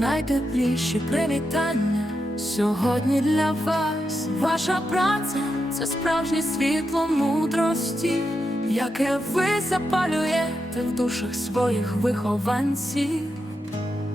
Найтепліші привітання сьогодні для вас. Ваша праця це справжнє світло мудрості, яке ви запалюєте в душах своїх вихованців.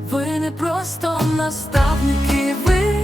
Ви не просто наставники, ви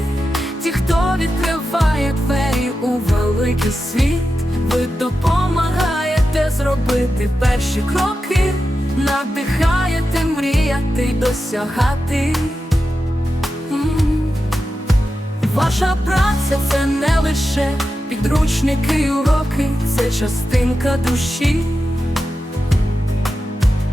ті, хто відкриває двері у великий світ. Ви допомагаєте зробити перші кроки, надихаєте мріяти й досягати. Ваша праця це не лише підручники й уроки, це частинка душі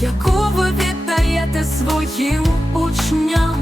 яку ви віддаєте своїм учням.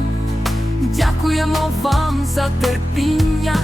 Дякуємо вам за терпіння,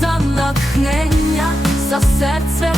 за натхнення, за серце,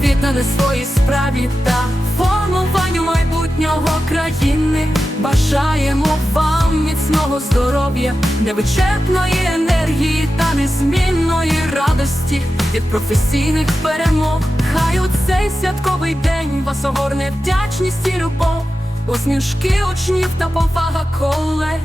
віддане своїй справі та формуванню майбутнього країни. Бажаємо вам міцного здоров'я, невичерпної енергії та незмінної радості від професійних перемог. Хай у цей святковий день вас огорне вдячність і любов, усмішки учнів та повага колег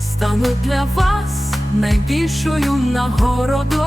стануть для вас найбільшою нагородою.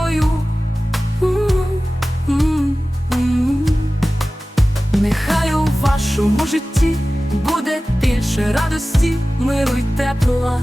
Житті буде більше радості, миру й тепла.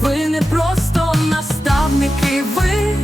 Ви не просто наставники, ви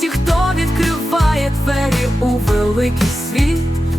ті, хто відкриває двері у великий світ.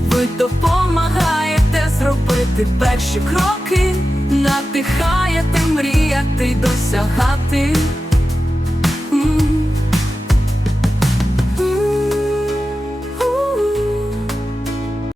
Ви допомагаєте зробити перші кроки, надихаєте мріяти досягати.